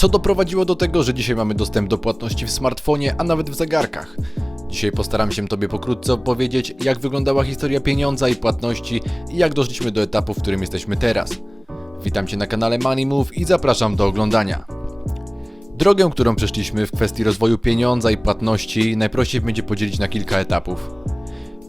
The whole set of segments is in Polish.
Co doprowadziło do tego, że dzisiaj mamy dostęp do płatności w smartfonie, a nawet w zegarkach. Dzisiaj postaram się Tobie pokrótce opowiedzieć, jak wyglądała historia pieniądza i płatności i jak doszliśmy do etapu, w którym jesteśmy teraz. Witam Cię na kanale Money Move i zapraszam do oglądania. Drogę, którą przeszliśmy w kwestii rozwoju pieniądza i płatności, najprościej będzie podzielić na kilka etapów.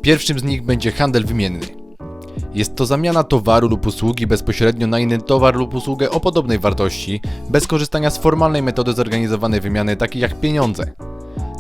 Pierwszym z nich będzie handel wymienny. Jest to zamiana towaru lub usługi bezpośrednio na inny towar lub usługę o podobnej wartości, bez korzystania z formalnej metody zorganizowanej wymiany, takiej jak pieniądze.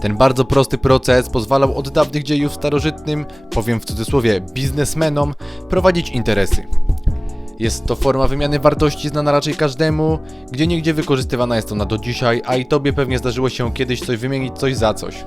Ten bardzo prosty proces pozwalał od dawnych dziejów starożytnym, powiem w cudzysłowie, biznesmenom, prowadzić interesy. Jest to forma wymiany wartości znana raczej każdemu, gdzie niegdzie wykorzystywana jest ona do dzisiaj, a i tobie pewnie zdarzyło się kiedyś coś wymienić coś za coś.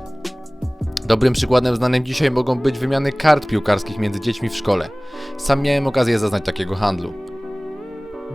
Dobrym przykładem znanym dzisiaj mogą być wymiany kart piłkarskich między dziećmi w szkole. Sam miałem okazję zaznać takiego handlu.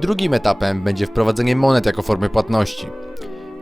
Drugim etapem będzie wprowadzenie monet jako formy płatności.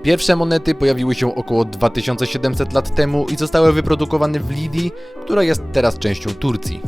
Pierwsze monety pojawiły się około 2700 lat temu i zostały wyprodukowane w Lidii, która jest teraz częścią Turcji.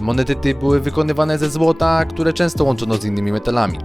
Monety te były wykonywane ze złota, które często łączono z innymi metalami.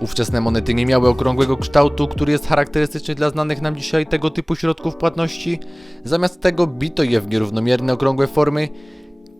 Ówczesne monety nie miały okrągłego kształtu, który jest charakterystyczny dla znanych nam dzisiaj tego typu środków płatności. Zamiast tego bito je w nierównomierne okrągłe formy,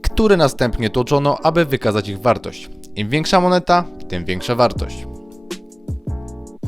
które następnie tłoczono, aby wykazać ich wartość. Im większa moneta, tym większa wartość.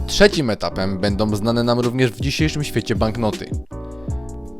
Trzecim etapem będą znane nam również w dzisiejszym świecie banknoty.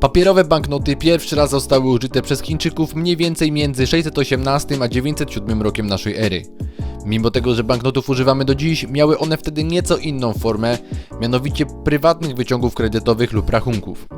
Papierowe banknoty pierwszy raz zostały użyte przez Chińczyków mniej więcej między 618 a 907 rokiem naszej ery. Mimo tego, że banknotów używamy do dziś, miały one wtedy nieco inną formę, mianowicie prywatnych wyciągów kredytowych lub rachunków.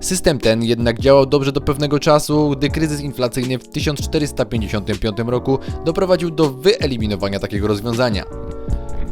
System ten jednak działał dobrze do pewnego czasu, gdy kryzys inflacyjny w 1455 roku doprowadził do wyeliminowania takiego rozwiązania.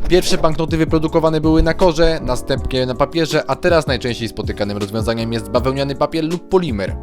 Pierwsze banknoty wyprodukowane były na korze, następnie na papierze, a teraz najczęściej spotykanym rozwiązaniem jest bawełniany papier lub polimer.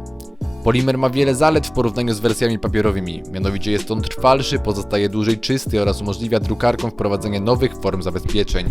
Polimer ma wiele zalet w porównaniu z wersjami papierowymi, mianowicie jest on trwalszy, pozostaje dłużej czysty oraz umożliwia drukarkom wprowadzenie nowych form zabezpieczeń.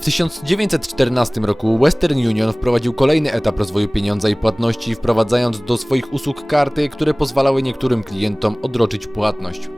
W 1914 roku Western Union wprowadził kolejny etap rozwoju pieniądza i płatności, wprowadzając do swoich usług karty, które pozwalały niektórym klientom odroczyć płatność.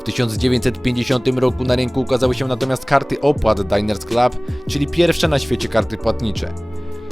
W 1950 roku na rynku ukazały się natomiast karty opłat Diners Club, czyli pierwsze na świecie karty płatnicze.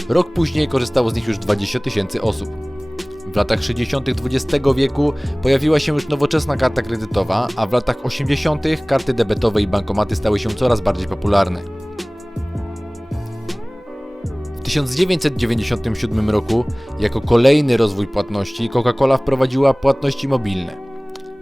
Rok później korzystało z nich już 20 tysięcy osób. W latach 60. XX wieku pojawiła się już nowoczesna karta kredytowa, a w latach 80. karty debetowe i bankomaty stały się coraz bardziej popularne. W 1997 roku, jako kolejny rozwój płatności, Coca-Cola wprowadziła płatności mobilne.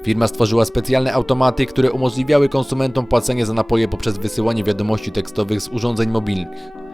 Firma stworzyła specjalne automaty, które umożliwiały konsumentom płacenie za napoje poprzez wysyłanie wiadomości tekstowych z urządzeń mobilnych.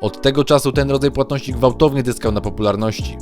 Od tego czasu ten rodzaj płatności gwałtownie zyskał na popularności.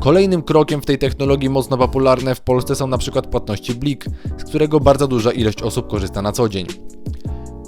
Kolejnym krokiem w tej technologii mocno popularne w Polsce są np. płatności Blik, z którego bardzo duża ilość osób korzysta na co dzień.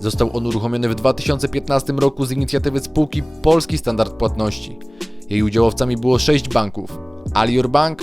Został on uruchomiony w 2015 roku z inicjatywy spółki Polski Standard Płatności. Jej udziałowcami było 6 banków: Alior Bank,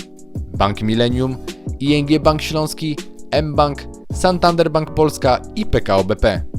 Bank Millennium, ING Bank Śląski, mBank, Santander Bank Polska i PKO BP.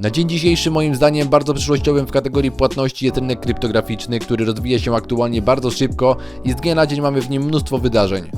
Na dzień dzisiejszy moim zdaniem bardzo przyszłościowym w kategorii płatności jest rynek kryptograficzny, który rozwija się aktualnie bardzo szybko i z dnia na dzień mamy w nim mnóstwo wydarzeń.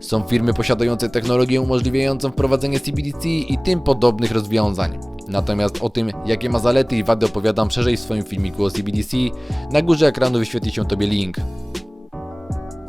Są firmy posiadające technologię umożliwiającą wprowadzenie CBDC i tym podobnych rozwiązań. Natomiast o tym, jakie ma zalety i wady opowiadam szerzej w swoim filmiku o CBDC, na górze ekranu wyświetli się Tobie link.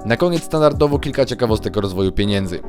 Na koniec standardowo kilka ciekawostek o rozwoju pieniędzy.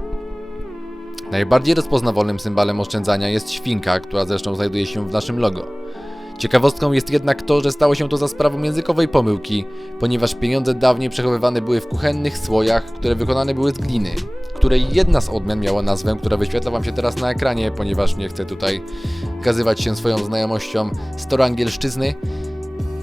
Najbardziej rozpoznawalnym symbolem oszczędzania jest świnka, która zresztą znajduje się w naszym logo. Ciekawostką jest jednak to, że stało się to za sprawą językowej pomyłki, ponieważ pieniądze dawniej przechowywane były w kuchennych słojach, które wykonane były z gliny, której jedna z odmian miała nazwę, która wyświetla Wam się teraz na ekranie, ponieważ nie chcę tutaj okazywać się swoją znajomością storangielszczyzny.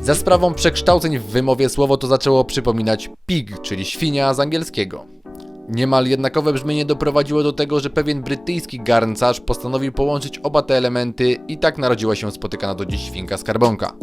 Za sprawą przekształceń w wymowie słowo to zaczęło przypominać pig, czyli świnia z angielskiego. Niemal jednakowe brzmienie doprowadziło do tego, że pewien brytyjski garncarz postanowił połączyć oba te elementy i tak narodziła się spotykana do dziś świnka skarbonka.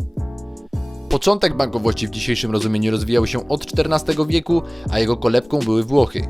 Początek bankowości w dzisiejszym rozumieniu rozwijał się od XIV wieku, a jego kolebką były Włochy.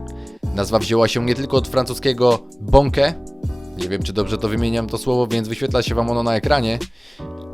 Nazwa wzięła się nie tylko od francuskiego bonke, nie wiem czy dobrze to wymieniam to słowo, więc wyświetla się Wam ono na ekranie,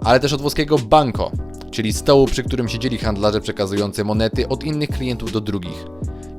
ale też od włoskiego banco, czyli stołu, przy którym siedzieli handlarze przekazujący monety od innych klientów do drugich.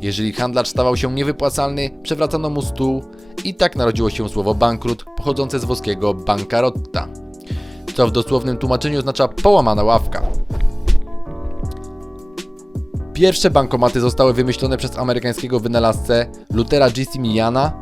Jeżeli handlarz stawał się niewypłacalny, przewracano mu stół i tak narodziło się słowo bankrut, pochodzące z włoskiego bancarotta. co w dosłownym tłumaczeniu oznacza połamana ławka. Pierwsze bankomaty zostały wymyślone przez amerykańskiego wynalazcę Luthera G. Simiana.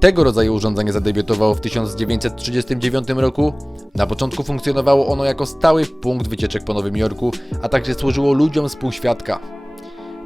Tego rodzaju urządzenie zadebiutowało w 1939 roku. Na początku funkcjonowało ono jako stały punkt wycieczek po Nowym Jorku, a także służyło ludziom z półświadka.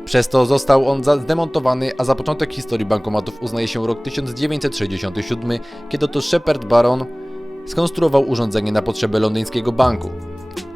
Przez to został on zdemontowany, a za początek historii bankomatów uznaje się rok 1967, kiedy to Shepard Baron skonstruował urządzenie na potrzeby londyńskiego banku.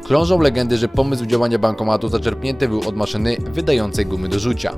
Krążą legendy, że pomysł działania bankomatu zaczerpnięty był od maszyny wydającej gumy do rzucia.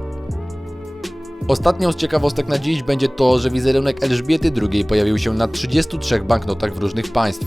Ostatnią z ciekawostek na dziś będzie to, że wizerunek Elżbiety II pojawił się na 33 banknotach w różnych państw.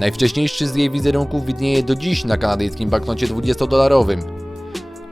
Najwcześniejszy z jej wizerunków widnieje do dziś na kanadyjskim banknocie 20-dolarowym.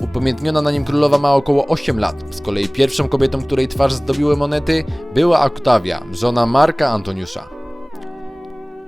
Upamiętniona na nim królowa ma około 8 lat. Z kolei pierwszą kobietą, której twarz zdobiły monety, była Octavia, żona Marka Antoniusza.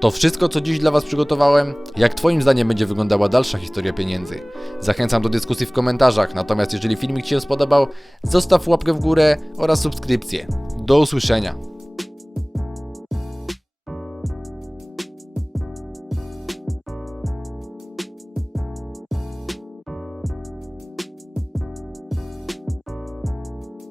To wszystko, co dziś dla Was przygotowałem. Jak Twoim zdaniem będzie wyglądała dalsza historia pieniędzy? Zachęcam do dyskusji w komentarzach, natomiast jeżeli filmik Ci się spodobał, zostaw łapkę w górę oraz subskrypcję. Do usłyszenia.